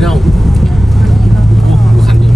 พี่น้องโอ้ดูคันนี้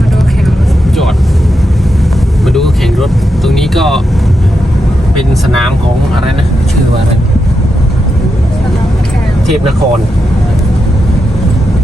มาดูแข่งรถจอด มาดูแข่งรถ ตรงนี้ก็เป็นสนามของอะไรนะ ชื่อว่าอะไร สนามแข่งเทพนคร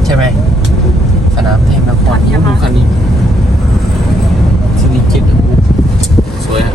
ใช่ไหม สนามเทพนครทันยาดูมาคันนี้ซินิจิตโอ้โหสวยอะ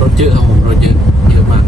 รถเยอะครับผมรถเยอะเยอะมาก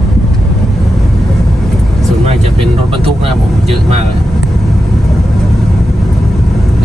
ส่วนมากจะเป็นรถบรรทุกนะครับผมเยอะมากเลยเฮ้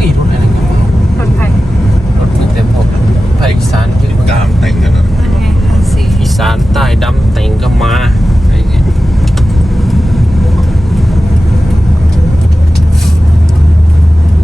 ยรถอะไรกันวะรถไฟรถมีแต่พวกภาคอีสานเยอะมากกล้ามแต่งกันนะนั่นไงคันสีอีสานใต้ดำแต่งก็มาอะไรเงี้ย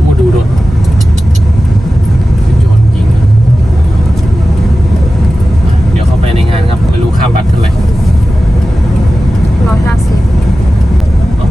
โอ้ดูรถสุดยอดจริงนะเดี๋ยวเข้าไปในงานครับ ไม่รู้ค่าบัตรเท่าไหร่ ร้อยห้าสิบ อ๋อ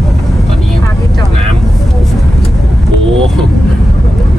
ตอนนี้ พาที่จอด น้ำโอ้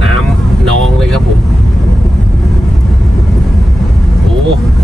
น้ำนองเลยครับผม โอ้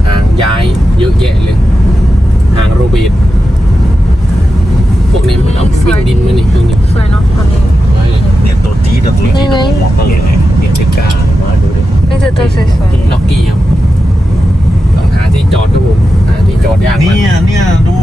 ห่างย้ายเยอะแยะเลยห่างโรเบิร์ตพวกนี้มันเอาวิ่งดินมานี่เครื่องนี้ สวยเนาะตอนนี้ ไว้ เนี่ยตัวตีกับตัวตี นี่ไง เหมาะกันเลยเนี่ยเนี่ยติกามาดูดิ นี่คือตัวสวย ล็อกกี้ครับต้องหาที่จอดดูผมหาที่จอดยากมาก เนี่ยเนี่ยดู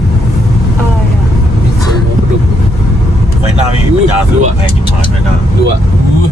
ๆอะไรอะ มีซูมดู ไฟ หน้าไม่มีปัญญาซื้อแพงจิ้มหายไฟหน้าดูอะอู้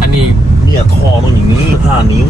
อันนี้เนี่ยท่อต้องอย่างนี้ห้านิ้ว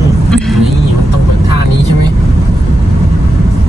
นี่มันต้องเป็นท่านี้ใช่ไหม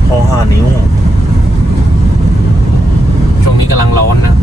ท่อห้านิ้ว ช่วงนี้กำลังร้อนนะ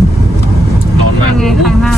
ร้อนมานั่กนไงข้างหน้า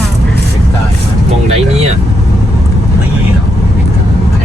ได้มองไหนเนี่ยนี่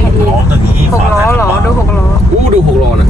หกล้อตะกี้หกล้อเหรอดูหกล้อ อู้ดูหกล้อนะ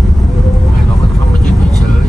เราก็เข้ามายืนเฉย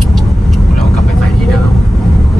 ๆแล้วกลับไปใหม่ที่เดิม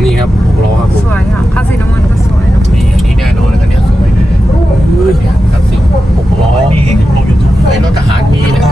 นี่ครับหกล้อครับผม สวยอะคันสีน้ำมันก็สวยเนอะ นี่อันนี้แน่นอนแล้วกันเนี่ยสวยแน่เนี่ยครับสิ หกล้อนี่เองลงยูทูบ ไอ้รถทหารมีนะ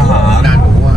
ด้านหนูว่า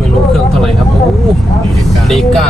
ไม่รู้เครื่องเท่าไหร่ครับโอ้ มีเด็กกา เดก้า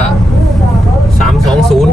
สามสองศูนย์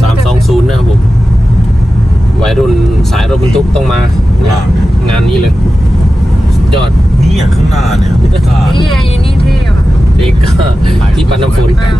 สามสองศูนย์นะครับผม วัยรุ่นสายรถบรรทุกต้องมางานนี้เลยสุดยอดเนี่ยข้างหน้าเนี่ยกานี่ไงนี่เท่อะเดก้าที่ปันน้ำฝนเออ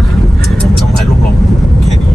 ผมต้องถ่ายรูปลงแค่นี้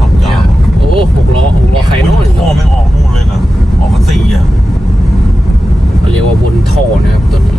ออกยาวโอ้หกล้อหกล้อไข่น้อยท่อไม่ออกนู่นเลยนะออกมาสี่อะเขาเรียกว่าบนท่อนะครับตัวนี้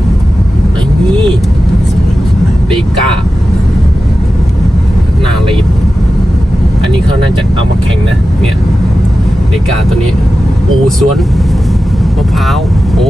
ไอ้นี่สวยสวยเดก้าหนาเลดอันนี้เขาน่าจะเอามาแข่งนะ เนี่ย เดก้าตัวนี้ โอ้สวนมะพร้าวโอ้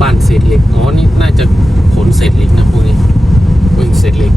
บ้านเศษเหล็กอ๋อนี่น่าจะขนเศษเหล็กนะพวกนี้วิ่งเศษเหล็ก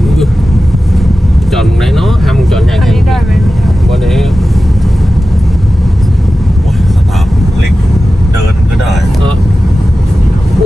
อื้อจอดมึงไหนเนาะห้ามมึงจอดใหญ่อันแค่นี้ได้ไหมไม่ได้บนนี้ โอ้ยสนามเล็กเดินก็ได้ เออ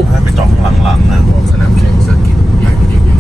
ให้ไปจองข้างหลังๆนะ สนามแข่งเซอร์กิตใหญ่ดีเนี่ย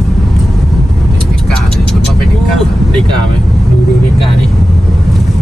เด็กกาเลยคุณมาเป็นเด็กกา เดก้าไหมดูดูเดก้าดิ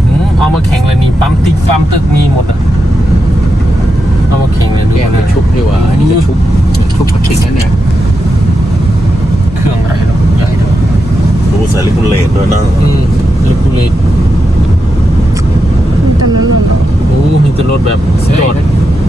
อืมเอามาแข่งเลยนี่ปั๊มติ๊กปั๊มตึกมีหมดอะ เอามาแข่งเลยดู แกมัน นะ ชุบดีกว่าอันนี้ก็ชุบชุบพลาสติกนั่นเนี่ย เครื่องอะไรเนาะใหญ่เนาะ ดู ใส่ลิคูเลตด้วยนะอืมลิคูเลตตอนนั้นเหรอโอ้มีแต่รถแบบสุดยอด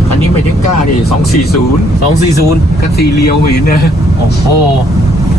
คันนี้ไม่เด็กกาดิสองสี่ศูนย์สองสี่ศูนย์คันซีเรียวเหมือนนะโอ้โห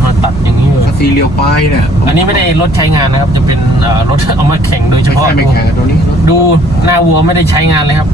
มาตัดอย่างนี้เลยคันซีเรียวป้ายเนี่ยอันนี้ไม่ได้รถใช้งานนะครับ จะเป็นเอ่อรถเอามาแข่งโดยเฉไม่พาะใช่ไม่แข่งกันตัวนี้รถดูหน้าวัวไม่ได้ใช้งานเลยครับ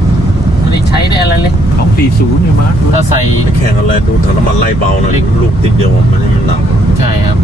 ไม่ได้ใช้ได้อะไรเลยสองสี่ศูนย์เนี่ยมาร์คถ้าใส่ไปแข่งอะไรดูถังน้ำมันไล่เบาหน่อยลูกติดเดียวมันให้มันหนักใช่ครับ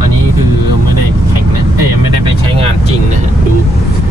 อันนี้คือไม่ได้แข่งนะเอ้ยไม่ได้ไปใช้งานจริงนะฮะดู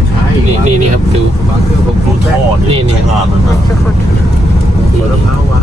ใช่นี่นี่นี่ครับดูบางเครื่องผมดูท่อนี่นี่นี่ใช้งานมันนะจะกดเหมือนมะพร้าวอะ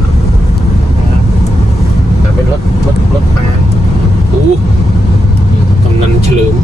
แต่เป็นรถรถรถแปลงอู้กำนันเฉลิม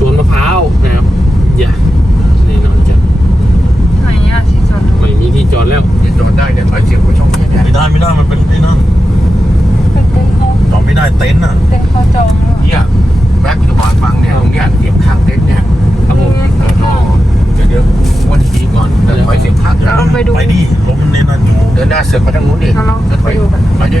ก่อนแต่ถอยเสียงพักเราไปดูไปดิลมในนั่นอยู่เดินหน้าเสือกไปทางนู้นดิเราลองไปดูกันไปได้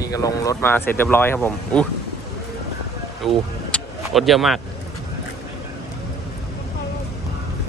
นี่ก็ลงรถมาเสร็จเรียบร้อยครับผมอู้ดูรถเยอะมาก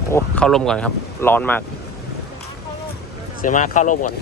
โอ้เข้าลมก่อนครับ ร้อนมาก เสียมาเข้าโลกหมด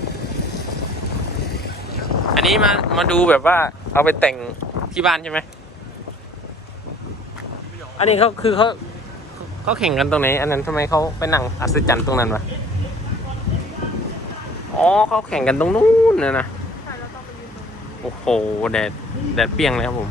อันนี้มามาดูแบบว่า เอาไปแต่งที่บ้านใช่ไหมอันนี้เขาคือเขา เขาแข่งกันตรงไหน อันนั้นทำไมเขาไปนั่งอัศจรรย์ตรงนั้นวะ อ๋อเขาแข่งกันตรงนู้นนะนะใช่แล้วต้องไปยืนตรงนี้โอ้โห แดด แดดเปียงเลยครับผม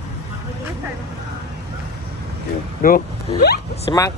ดู สมัก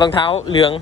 รองเท้าเหลือง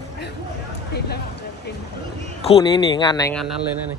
คู่นี้หนีงานไหนงานนั้นเลยนะนี่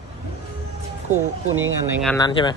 คู่คู่นี้งานไหนงานนั้นใช่ไหม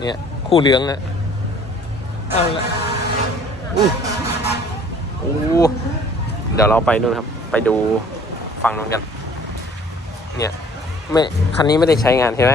เนี่ย คู่เหลืองนะเอาละอู้ อู้เดี๋ยวเราไปนู่นครับ ไปดูฝั่งนู้นกัน เนี่ยไม่คันนี้ไม่ได้ใช้งานใช่ไหม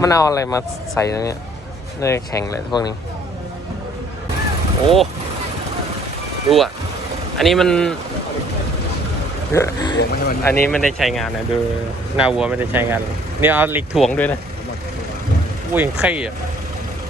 มันเอาอะไรมาใส่ตรงเนี้ยน่าจะแข็งเลยพวกนี้ โอ้ดูอะ อันนี้มัน อันนี้ไม่ได้ใช้งานนะดูหน้าวัวไม่ได้ใช้งานเลยนี่เอาเหล็กถ่วงด้วยนะวิ่งไข่อะ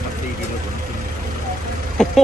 มันตีดินเลยผมโอ้โห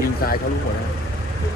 ยิงทรายเขารู้หมดนะ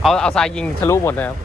เอาเอาทรายยิงทะลุหมดเลยครับ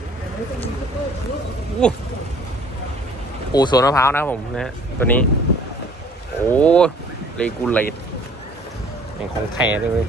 ปูสวนมะพร้าวนะครับผมนะตัวนี้ โอ้เลกูเลตเป็นของแท้เลยเว้ย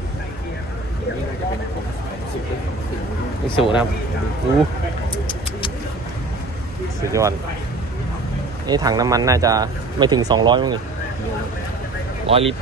นี่น่าจะเป็นของสิบเป็นของสิบนี่สูนะครับอู้สุดยอดนี่ถังน้ำมันน่าจะไม่ถึง 200มั้งร้อยลิตร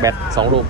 แบตสองลูก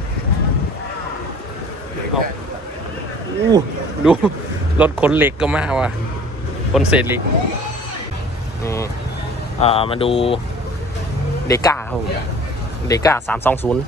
เอา อู้ดูรถขนเหล็กก็มาว่ะขนเศษเหล็กอืมอ่ามาดูเดก้าครับผมเดก้าสามสองศูนย์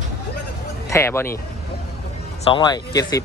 แท่บ่นี่สองร้อยเจ็ดสิบ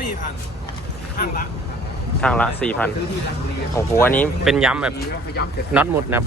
สี่พันข้างละข้างละสี่พันซื้อที่ราชบุรีโอ้โห อันนี้เป็นย้ำแบบดีแล้วขยับเสร็จน็อตหมุดนะครับ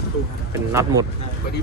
เป็นน็อตหมุดพอดี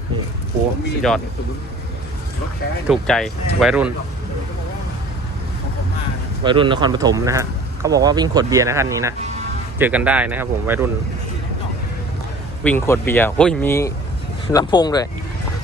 โอ้โหผมมีสุดยอดศูนย์รถแท้ถูกใจวัยรุ่น วัยรุ่นนครปฐมนะฮะเขาบอกว่าวิ่งขวดเบียร์นะคันนี้นะเจอกันได้นะครับ ผมวัยรุ่น วิ่งขวดเบียร์โอ้ยมีลำโพงด้วย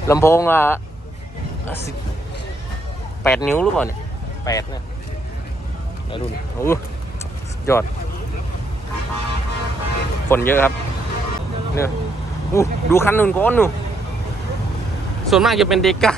ลำโพงอะสิบแปดนิ้วหรือเปล่าเนี่ยแปดเนี่ยวัยรุ่นโอ้สุดยอดคนเยอะครับเนี่ยอู้ดูคันนู่นก้อนนู่นส่วนมากจะเป็นเด็กกา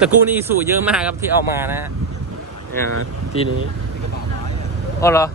ตระกูลอีสูเยอะมากครับที่เอามานะฮะ อ่าที่นี้อ๋อเหรอ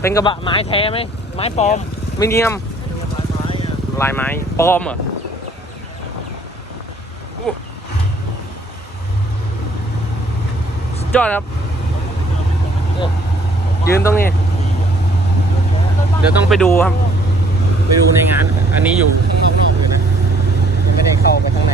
เป็นกระบะไม้แท้ไหม ไม้ปลอม ไม่เนียม ลายไม้ปลอมเหรออู้สุดยอดครับโอ้ยืนตรงนี้ เดี๋ยวต้องไปดูครับ ไปดูในงาน อันนี้อยู่ข้างนอกๆเลยนะยังไม่ได้เข้าไปข้างใน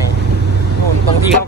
นู่นตรงที่เขา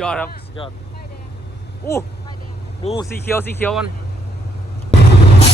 ยอดครับสุดยอดอู้ดูสีเขียวสีเขียวกัน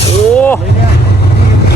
โอ้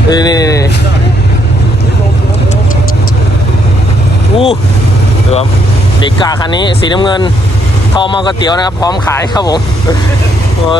นี่นี่นี่อู้ดูครับเด็กกาคันนี้สีน้ำเงินทอมอก๋วยเตี๋ยวนะครับ พร้อมขายครับผม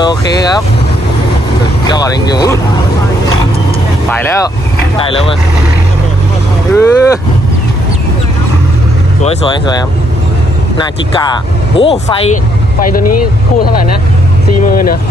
โอเคครับยอดจริงๆอู้ไปแล้วได้แล้วเว้ยเออสวยสวยสวยครับ นาจิกาโอ้ไฟไฟตัวนี้คู่เท่าไหร่นะสี่หมื่นเนอะ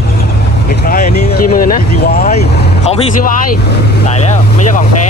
ไม่ใช่อันนี้กี่หมื่นนะดีวายของพี่ซีวายตายแล้วไม่ใช่ของแท้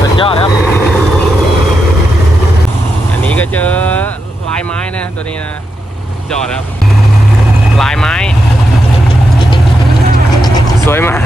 สุดยอดครับ อันนี้ก็เจอลายไม้นะตัวนี้นะยอดครับ ลายไม้ สวยมาก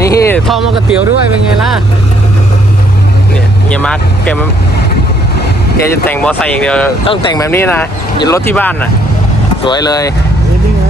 นี่ทอมากระเตี๋ยวด้วยเป็นไงล่ะเนี่ยเฮียมาร์คแกมัน แกจะแต่งมอไซค์อย่างเดียวต้องแต่งแบบนี้นะอยันรถที่บ้านนะสวยเลยเออนี่ไง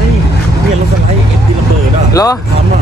เนี่ยรถสไลด์เอ็มดีระเบิดอะเหรอทำอะ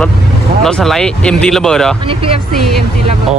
รถรถสไลด์เอ็มตีระเบิดเหรออันนี้คือ FC MG ระเบิดอ๋อ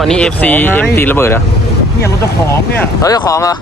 อันนี้ FC เอ็มตีระเบิดเหรอเนี่ยรถเจ้าของเนี่ยรถเจ้าของเหรอ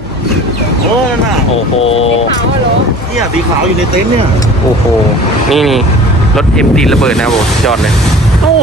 เออนั่นน่ะโอ้โหขาวอะเหรอเนี่ยสีขาวอยู่ในเต็นท์เนี่ยโอ้โหนี่นี่รถเอ็มตีระเบิดนะครับผมยอดเลยโอ้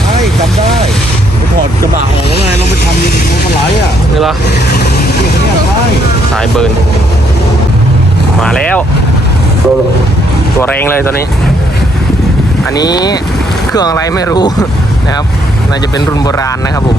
ใช่จำได้ไป ถอดกระบะออกแล้วไงเราไปทำรถสไลด์อะนี่เหรอเนี่ยเนี่ยใช่สายเบิร์นมาแล้ว ตัวแรงเลยตัวนี้ อันนี้เครื่องอะไรไม่รู้นะครับน่าจะเป็นรุ่นโบราณนะครับผม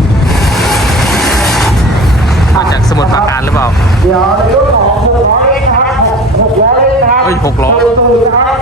มาจากสมุทรปราการหรือเปล่าเดี๋ยวในรุ่นของหกร้อยครับหกล้อเลยนะครับเฮ้ยหกล้อสูงนะครับ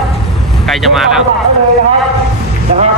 ใกล้จะมาแล้วกระบะได้เลยนะครับนะครับ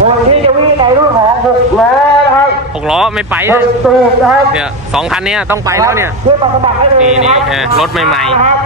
คนที่จะวิ่ง ในรุ่นของหกล้อนะครับหกล้อไม่ไปหนะกสูบนะครับเนี่ยสองคันเนี้ยต้องไปแล้วเนี่ยขึ้นมากระบะได้เลยนี่นี่ะคบเออรถใหม่ๆนะครับ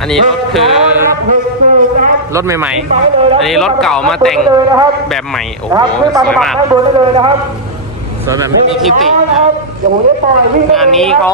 อันนี้รถคือหกสูบนะครับรถใหม่ๆ อันนี้รถเก่ามาแต่งแบบใหม่โอ้โหครับขึ้นสมากวระยบะมากด้านบนได้เลยนะครับสวยแบบไม่มีทิฏฐินะครับอย่าผมได้ปล่อยวิ่งได้งานลยนี้เขา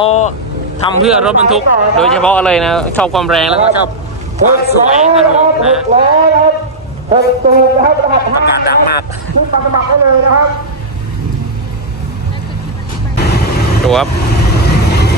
ทำเพื่อรถบรรทุก โดยเฉพาะเลยนะชอบความแรงแล้วก็ชอบความสวยนะครับผมหนะกล้อนะครับ หกสูบนะครับรหัสประกาศดังมาก ขึ้นมากระบะได้เลยนะครับ ดูครับ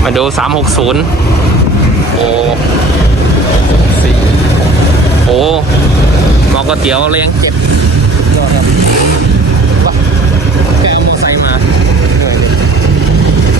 มาดู360โอ้สี่โอ้หมอก๋วยเตี๋ยวเลี้ยงเจ็บยอดครับว้าแกเอามอเตอร์ไซค์มาเหนื่อยเลย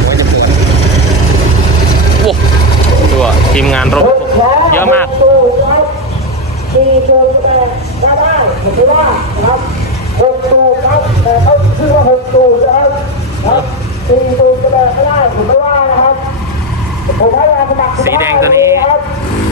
โอ้ยจะปวดโอ้ดูอะทีมงานรถบรรทุกเยอะมาก สูบนะครับสี่สูบแต่ได้ได้ผมคิดว่านะครับหกสูบครับแต่เขาชื่อว่าหกสูบนะครับครับสี่สูบแต่ไม่ได้ผมไม่ว่านะครับผมให้อาสมัคร สีแดงตัวนี้ ครับ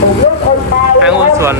ผมเลือกคนไป ทางหุ้น ส่วน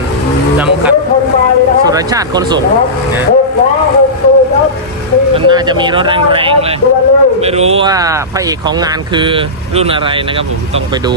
จำกัดคนไปนะครับสุรชาติคนสุขนะครับนะหกล้อหกสูบครับสี่มันน่าจะมีรถแรงๆเลยด่วนเลย ไม่รู้ว่าพระเอกของงานคือรุ่นอะไรนะครับผมต้องไปดู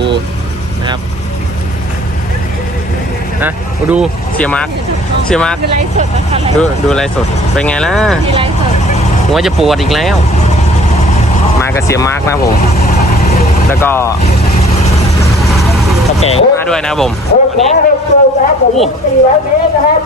นะครับนะมาดูเสียมาร์คเสียมาร์คคือไลฟ์สดนะคะไลฟ์ดูดูอะไรสด เป็นไงล่ะที่ไลฟ์สดหัวจะปวดอีกแล้ว มากับเสียมาร์คนะครับผม แล้วก็ ตะแกงมาด้วยนะครับผมหกวันล้อนี้หกสูบนะครับผมวิ่งสี่ร้อยเมตรนะครับ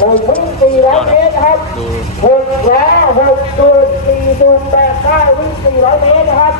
ผมวิ่งสี่ร้อยเมตรนะครับดูหกล้อหกสูบสี่สูบแปดได้วิ่งสี่ร้อยเมตรนะครับ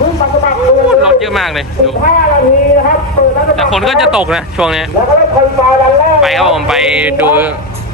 วิ่งมาสมัครเลยรถเยอะมากเลยสิดูบห้านาทีนะครับเปิดรับสมัรแต่คนก็จะตกนะช่วงนี้แล้วก็ได้คนมาวันแรกไปครับผมไปดู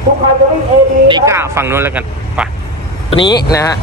ทุกคันจะวิ่งเอดีดีก้าฝั่งนู้นแล้วกันไปตัวนี้นะฮะ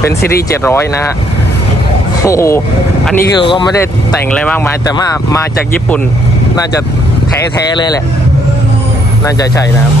เป็นซีรีส์700 นะฮะ โอ้โห อันนี้คือก็ไม่ได้แต่งอะไรมากมาย แต่ว่ามาจากญี่ปุ่น น่าจะแท้ๆเลยแหละ น่าจะใช่นะครับ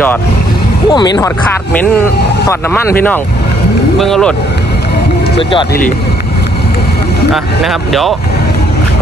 ยอดโอ้เหม็นหอดขาดเหม็นหอดน้ำมันพี่น้อง เบิ่งเอารถสุดยอดทีหลีอะนะครับ เดี๋ยว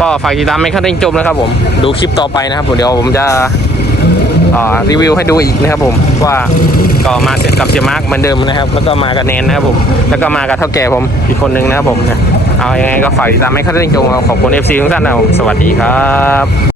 ก็ฝากติดตามไม่ขั้นเร่งจมนะครับ ผมดูคลิปต่อไปนะครับผมเดี๋ยวผมจะรีวิวให้ดูอีกนะครับผมว่าก็มาเสร็จกับเสียมาร์กเหมือนเดิมนะครับ แล้วก็มากับแนนนะครับผมแล้วก็มากับเท่าแก่ผมอีกคนนึงนะครับผมเอายังไงก็ฝากติดตามไม่ขั้นเร่งจมขอบคุณเอฟซีทุกท่านนะครับผมสวัสดีครับ